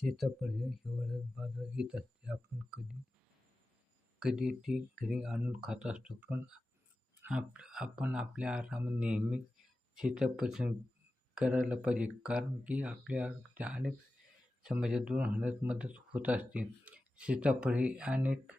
सीताफळ हे हिवाळ्यात बाजारात येत असते. आपण कधी कधी ती घरी आणून खात असतो पण आप आपण आपल्या आहारामध्ये नेहमी सीताफळ करायला पाहिजे कारण की आपल्या आरोग्य अनेक समस्या दूर होण्यास मदत होत असते. सीताफळ ही अनेक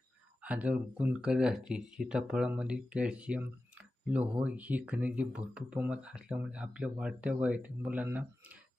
आजार गुणकारी असते. सीताफळामध्ये कॅल्शियम लोह ही खनिजे भरपूर प्रमाणात असल्यामुळे आपल्या वाढत्या वयातील मुलांना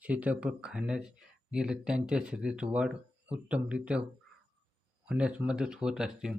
सीताफळ खाण्यास गेले त्यांच्या शरीरात वाढ उत्तमरित्या होण्यास मदत होत असते.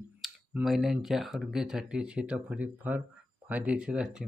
महिलांच्या आरोग्यासाठी सीताफळे फार फायदेशीर असते.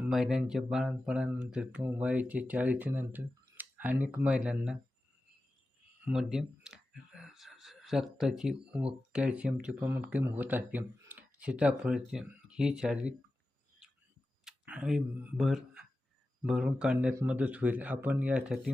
महिलांच्या बाळंतपणानंतर किंवा वयाच्या चाळीसीनंतर अनेक महिलांना मध्ये रक्ताची व कॅल्शियमचे प्रमाण कमी होत असते. सीताफळाची ही शारीरिक भर भरून काढण्यास मदत होईल. आपण यासाठी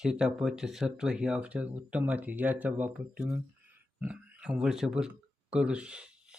सीताफळाचे सत्व ही औषध उत्तम आहे याचा वापर तुम्ही वर्षभर करू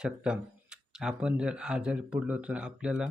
शकता. आपण जर आजारी पडलो तर आपल्याला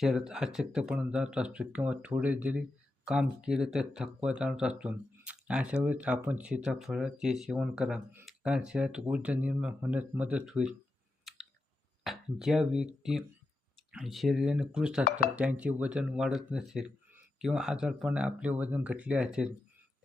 शरीरात अशक्तपणा जात असतो किंवा थोडे जरी काम केले तर थकवा जाणत असतो. अशा वेळेस आपण सीताफळाचे सेवन करा कारण शरीरात ऊर्जा निर्माण होण्यास मदत होईल. ज्या व्यक्ती शरीराने कृष असतात त्यांचे वजन वाढत नसेल किंवा आजारपणे आपले वजन घटले असेल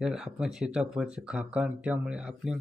तर आपण सीताफळाचे खा कारण त्यामुळे आपली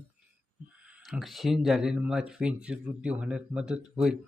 क्षीण झालेली मांसपेशींची वृद्धी होण्यास मदत होईल.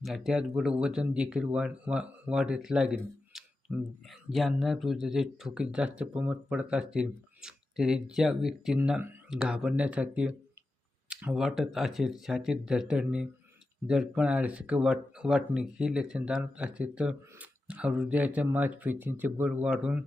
त्याचबरोबर वजन देखील वाढ वा वाढत लागेल. ज्यांना हृदयाचे ठोके जास्त प्रमाणात पडत असतील तरी ज्या व्यक्तींना घाबरण्यासाठी वाटत असेल छातीत धडधडणे दडपण आल्यासारखं वाट वाटणे ही लक्षण जाणत असेल तर हृदयाच्या मांसपेशींचे बळ वाढवून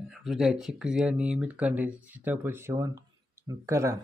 हृदयाची क्रिया नियमित करणे सीताफळ सेवन करा.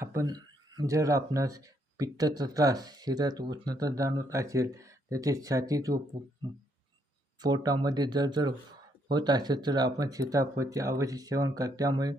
आपण जर आपणास पित्ताचा त्रास शरीरात उष्णता जाणवत असेल तर ते छातीत व पोटामध्ये जर जर होत असेल तर आपण सीताफळचे आवश्यक सेवन करा. त्यामुळे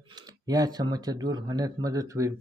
या समस्या दूर होण्यास मदत होईल.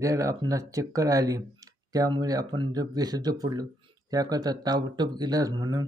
जर आपणास चक्कर आली त्यामुळे आपण जर बेशुद्ध पडलो त्याकरता ताबडतोब इलाज म्हणून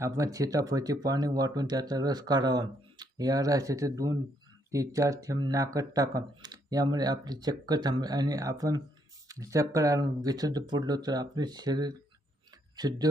आपण सीताफळचे पाणी वाटून त्याचा रस काढावा. या रहस्याचे दोन ते चार थेंब नाकात टाका. यामुळे आपली चक्कर थांबेल आणि आपण चक्कर आल्यावर बेशुद्ध पडलो तर आपले शरीर शुद्ध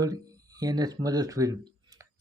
येण्यास मदत होईल.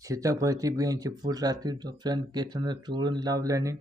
सीताफळाचे बियांचे फूल रात्री झोपताना केसांना चोळून लावल्याने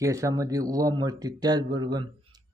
केसामध्ये उवा मरते त्याचबरोबर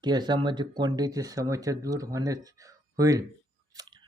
केसामध्ये कोंड्याची समस्या दूर होण्यास होईल.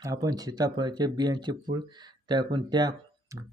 आपण सीताफळाच्या बियांचे फूल टाकून त्या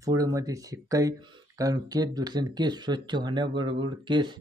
फुळमध्ये शिकाई कारण केस धुतल्याने केस स्वच्छ होण्याबरोबर केस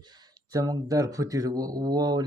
चमकदार होतील व